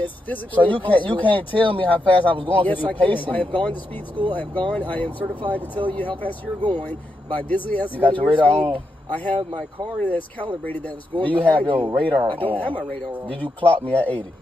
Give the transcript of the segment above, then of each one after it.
that's physically So you can't you can't tell me how fast I was going Yes, because I you can. I have gone to speed school. I have gone. I am certified to tell you how fast you're going by visually estimating You got your radar speed. on? I have my car that's calibrated that was going. Do you have your you. radar I don't on? have my radar on. Did you clock me at 80?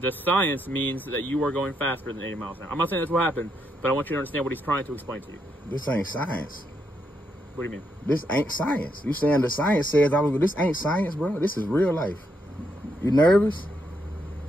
The science means that you are going faster than 80 miles an hour. I'm not saying that's what happened, but I want you to understand what he's trying to explain to you. This ain't science. What do you mean? This ain't science. You saying the science says I was this ain't science, bro. This is real life. You nervous?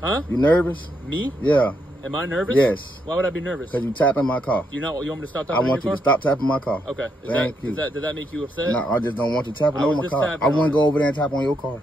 Huh? You nervous? Me? Yeah, Am I nervous? Yes. Why would I be nervous? because you tapping my car. you know what you want me to stop tapping? I talking want you your to stop tapping my car. Okay. Is Thank that, you. Does that, does that make you upset? No, I just don't want you tapping I was on my just car. tapping I on wouldn't go over there and tap on your car.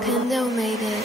Pendo made it.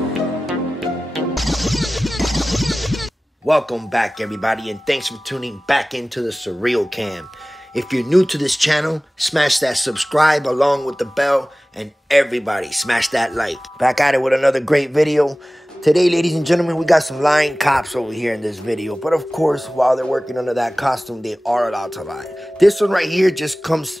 Welcome back, everybody, and thanks for tuning back into the Surreal Cam. If you're new to this channel, smash that subscribe along with the bell, and everybody smash that like. Back at it with another great video. Today, ladies and gentlemen, we got some lying cops over here in this video. But of course, while they're working under that costume, they are allowed to lie. This one right here just comes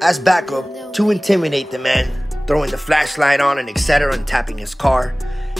as backup to intimidate the man, throwing the flashlight on and etc. and tapping his car.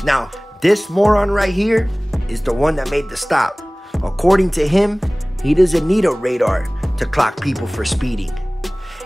Now, this moron right here is the one that made the stop. According to him, he doesn't need a radar to clock people for speeding.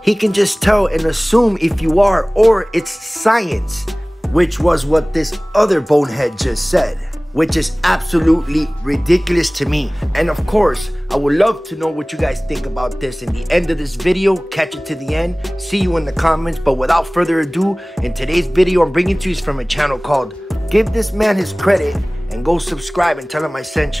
He can just tell and assume if you are or it's science, which was what this other bonehead just said, which is absolutely ridiculous to me. And of course, I would love to know what you guys think about this in the end of this video. Catch it to the end. See you in the comments. But without further ado, in today's video, I'm bringing to you from a channel called Give This Man His Credit and go subscribe and tell him I sent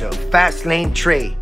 you. Fast Lane Trey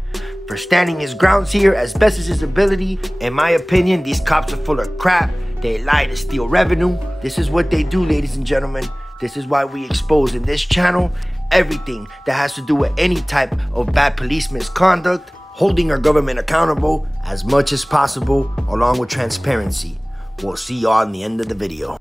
for standing his grounds here as best as his ability. In my opinion, these cops are full of crap. They lie to steal revenue. This is what they do, ladies and gentlemen. This is why we expose in this channel everything that has to do with any type of bad police misconduct, holding our government accountable as much as possible, along with transparency. We'll see y'all in the end of the video.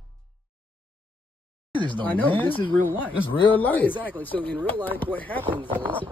This though, I know man. this is real life. This is real life. Exactly. So in real life, what happens is,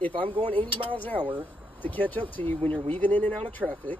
if I'm going 80 miles an hour to catch up to you when you're weaving in and out of traffic,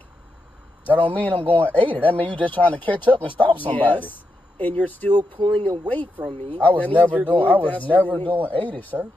That don't mean I'm going 80. That means you're just trying to catch up and stop somebody. yes, and you're still pulling away from me, I was never you're doing. I was never doing 80, sir.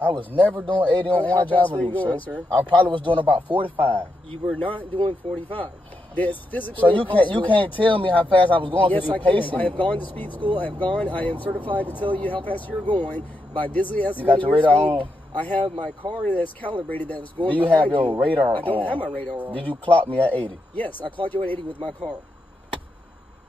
I was never doing 80 on How- how Orange fast were you Avenue, going, sir. sir? I probably was doing about 45. You were not doing 45. That's physically So you can't you can't tell me how fast I was going Yes, because I you can. pacing. I have gone to speed school. I have gone. I am certified to tell you how fast you're going by visually You estimating got your radar speed. on? I have my car that's calibrated that was going. Do you have your you. radar I don't on? have my radar on. Did you clock me at 80? Yes, I clocked you at 80 with my car.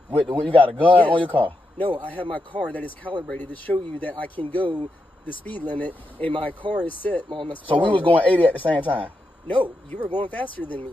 With, with you got a gun Yes. on your car? No, I have my car that is calibrated to show you that I can go the speed limit, and my car is set on the. So we was going 80 at the same time. No, you were going faster than me.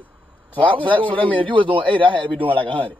So, I, I so, was that, going so that means if you was doing 80, I had to be doing like 100.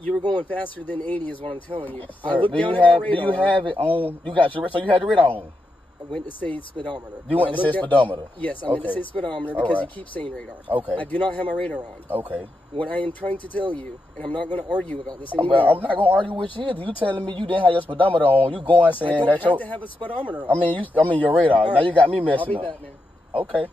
You were going faster than 80, is what I'm telling you. I Sir, looked do you down have at do you have it on? You got your so you had the radar on. I went to say speedometer. You went to say looked at- speedometer? Yes, I meant to say speedometer because right. you keep saying radar. Okay. I do not have my radar on. Okay. What I am trying to tell you, and I'm not going to argue about this anymore. I'm not gonna argue with you. You telling me you didn't have your speedometer on? You going I saying don't that have your to have a speedometer on. I mean you I mean your radar. All now you got me I'll messing be up. back, man. Okay.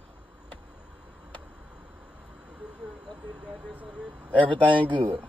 Everything good.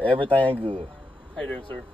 Everything good. How you doing, sir?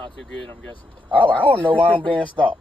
Not too good, I'm guessing. I, I don't know why I'm being stopped.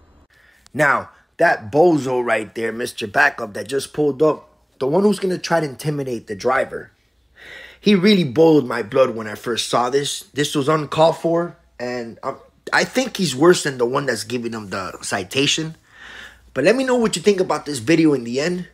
Now, that bozo right there, Mr. Backup, that just pulled up, the one who's gonna try to intimidate the driver, he really boiled my blood when I first saw this. This was uncalled for, and um, I think he's worse than the one that's giving him the citation. But let me know what you think about this video in the end.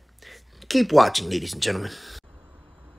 Keep watching, ladies and gentlemen.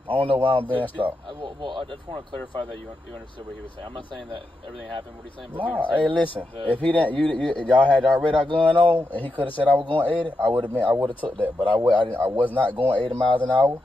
I don't know why I'm being stopped. Well, well, I just want to clarify that you you understood what he was saying. I'm not saying that everything happened what he's saying. But you Nah, understand hey, listen. the- If he didn't, you, you y'all had y'all radar gun on, and he could have said I was going 80. I would have been, I would have took that. But I, I, didn't, I was not going 80 miles an hour.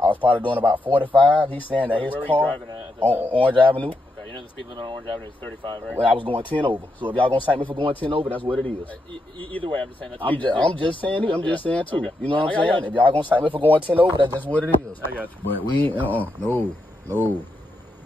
I was probably doing about 45. He's saying that Where- his where car on? Orange Avenue. Okay, you know the speed limit on Orange Avenue is 35, right? Well, I was going 10 over. So if y'all gonna cite me for going 10 over, that's what it is. E- e- either way, I'm just saying that. I'm just, I'm just saying it. I'm just Yeah, saying too. okay. You know what I'm I- I saying? If y'all gonna cite me for going 10 over, that's just what it is. I got you. But we ain't, uh, uh no, no.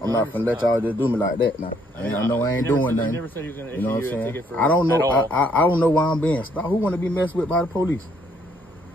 I'm not gonna let y'all just do me like that now. And I know I ain't doing said- nothing. never said he was gonna You know what I'm issue you a saying? I don't know. I. I, I don't know why I'm being stopped. Who want to be messed with by the police?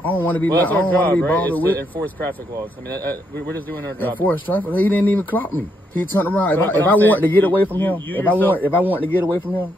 I don't want to be. Well, that's I our don't want job, be right? bothered Is with. to enforce traffic laws. I mean, uh, uh, we- we're just doing our job. Enforce traffic. He didn't even clock me. He turned around. If But- I, if I wanted to get you- away from you- him, you if I want, if I wanted to get away from him,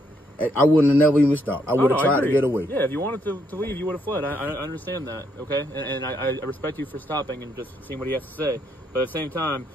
I- wouldn't have never even stopped. I Oh, would no, have tried to get away. Yeah, if you wanted to, to leave, you would have fled. I, I understand that, okay? And, and I, I respect you for stopping and just seeing what he has to say. But at the same time,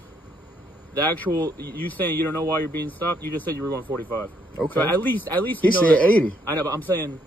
the actual you saying you don't know why you're being stopped, you just said you were going 45. Okay. So at least, at least He know said that- 80. I know, but I'm saying,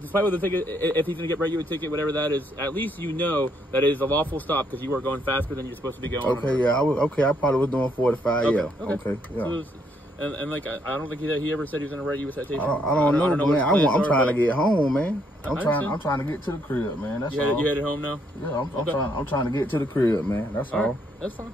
despite what the ticket, if he's gonna get write you a ticket, whatever that is, at least you know that it is a lawful stop because you are going faster than you're supposed to be going. Okay, yeah, I was okay. I probably was doing four forty five. Okay, Yeah, okay, yeah. So it's- and, and like I, I don't think he, he ever said he was gonna write you a citation. I don't, I don't know, what man. his I want, I'm plans are, trying to get home, man. I I'm trying. I'm trying to get to the crib, man. That's You all. you headed home now. Yeah, I'm, I'm trying. I'm trying to get to the crib, man. That's all. All right, that's fine.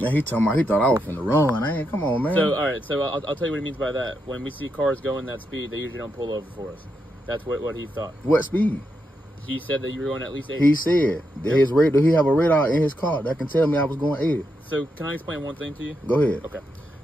Man, he told me he thought I was finna run. I ain't. Come on, man. So, all right. So, I'll, I'll tell you what he means by that. When we see cars going that speed, they usually don't pull over for us. That's what, what he thought. what speed? He said that you were going at least 80. He said that his radar. He have a radar in his car that can tell me I was going eighty. so, can I explain one thing to you? Go ahead. Okay.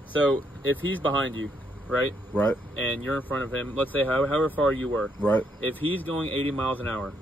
So, if he's behind you, right, Right. and you're in front of him, let's say how, however far you were, Right. if he's going 80 miles an hour,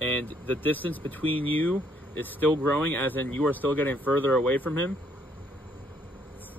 and the distance between you is still growing, as in you are still getting further away from him,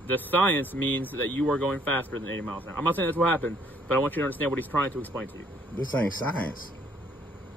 the science means that you are going faster than 80 miles an hour. I'm not saying that's what happened, but I want you to understand what he's trying to explain to you. This ain't science.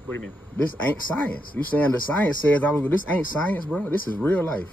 What do you mean? This ain't science. You saying the science says I was. This ain't science, bro. This is real life.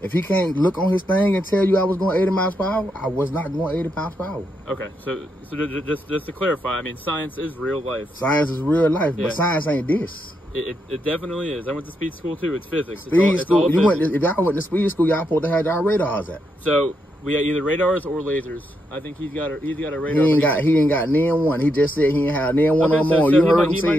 If he can't look on his thing and tell you I was going 80 miles per hour, I was not going 80 miles per hour. Okay, so so ju- ju- just just to clarify, I mean science is real life. Science is real life, Yeah. but science ain't this. It, it, it definitely is. I went to speed school too. It's physics. It's Speed all- school. You physics. To, if y'all went to speed school, y'all supposed to have y'all radars at. So we had either radars or lasers. I think he's got a he's got a radar. He ain't got. He ain't got near one. He just said he ain't have near one Okay, on so, on. so You he heard might, him he say might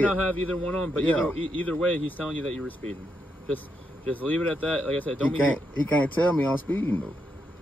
not have either one on, but Yeah. either e- either way, he's telling you that you were speeding. Just just leave it at that. Like I said, don't He mean. can't. He can't tell me I'm speeding though.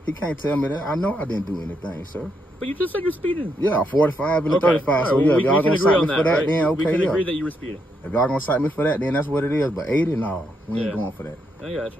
He can't tell me that. I know I didn't do anything, sir. But you just said you're speeding. Yeah, 45 and the Okay. 35. all right, So well, yeah, we, if y'all gonna cite me that, for that, right? then We can yeah. agree that you were speeding. If y'all gonna cite me for that, then that's what it is. But 80, no, we ain't Yeah. going for that. I got you.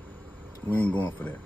We ain't going for that.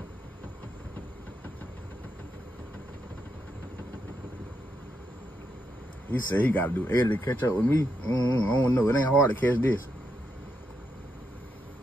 He said he got to do 80 to catch up with me. Mm, I don't know. It ain't hard to catch this.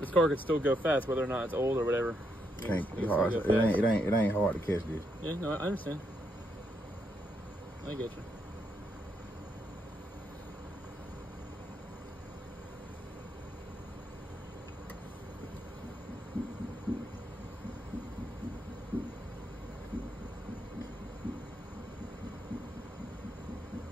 This car could still go fast, whether or not it's old or whatever. It it, hard, it, ain't, it, ain't, it ain't hard to catch this. Yeah, no, I understand. I get you.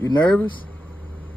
You nervous?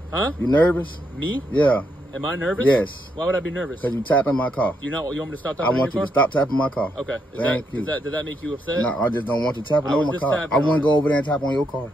Huh? You nervous? Me? Yeah. Am I nervous? Yes. Why would I be nervous? Because you tapping my car. you know you want me to stop tapping? I tapping want you your to stop tapping my car. Okay. Is Thank that, you. Does that, does that make you upset? No, I just don't want you tapping I on my car. I on wouldn't go over there and tap on your car.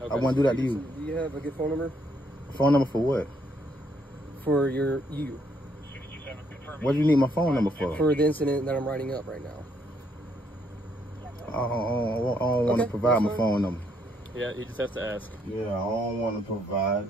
I Okay. wouldn't do that to you. Do you have a good phone number Phone number for what? for your you What do you need my phone number for? for the incident that I'm writing up right now? I don't, I don't, I don't want to provide my fine. phone number. Yeah, he just has to ask. Yeah, I don't want to provide.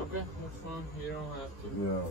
Okay, that's fine. You don't have to. Yeah.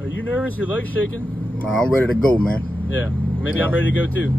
Are you nervous? Your leg's shaking? Nah, I'm ready to go, man. Yeah. Maybe Yeah. I'm ready to go too.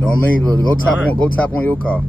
Don't mean to go tap All right. on go tap on your car.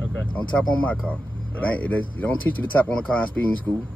Okay, Don't tap on my car. It ain't. It is, you don't teach you to tap on a car in speeding school.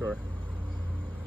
Sure.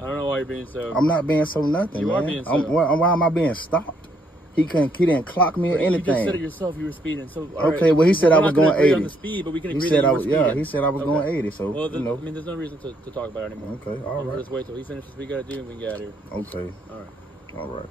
I don't know why you're being so. I'm not being so nothing. You man. are being so. why, why am I being stopped? He couldn't. He didn't clock me or But You just said it anything. yourself. You were speeding. So Okay, right, well, he said we're I was going agree on 80. the speed, but we can He said that I was. Yeah, he said I was Okay. going 80. So Well, then, you know. I mean, there's no reason to, to talk about it anymore. Okay, All right. Just wait till he finishes we gotta do and we can get out of here. Okay, All right. all right.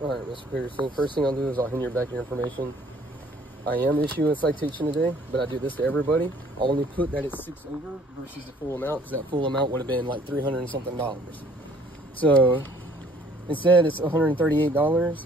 All right, Mr. Peterson, first thing I'll do is I'll hand you back your information. I am issuing a citation today, but I do this to everybody. I'll only put that it's six over versus the full amount, because that full amount would have been like 300 and something dollars. So instead it's $138.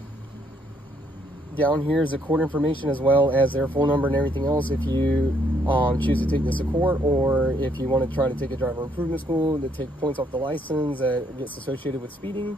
Down here is the court information as well as their phone number and everything else if you um, choose to take this to court or if you want to try to take a driver improvement school to take points off the license that gets associated with speeding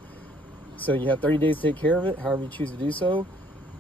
so you have 30 days to take care of it, however you choose to do so.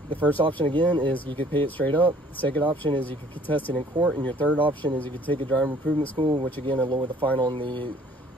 The first option again is you could pay it straight up. The second option is you could contest it in court, and your third option is you could take a driver improvement school, which again will lower the fine on the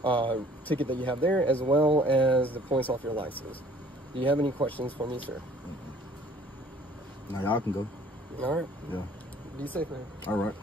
uh, ticket that you have there, as well as the points off your license. Do you have any questions for me, sir? Now y'all can go. All right. Yeah. Be safe, man. All right.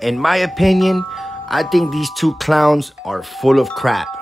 In my opinion, I think these two clowns are full of crap.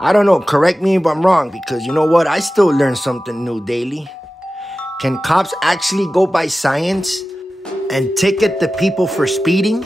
I don't know, correct me if I'm wrong, because you know what? I still learn something new daily. Can cops actually go by science and ticket the people for speeding?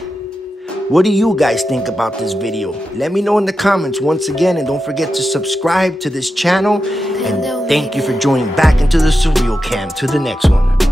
What do you guys think about this video? Let me know in the comments once again, and don't forget to subscribe to this channel. And thank you for joining back into the Surreal Cam. To the next one.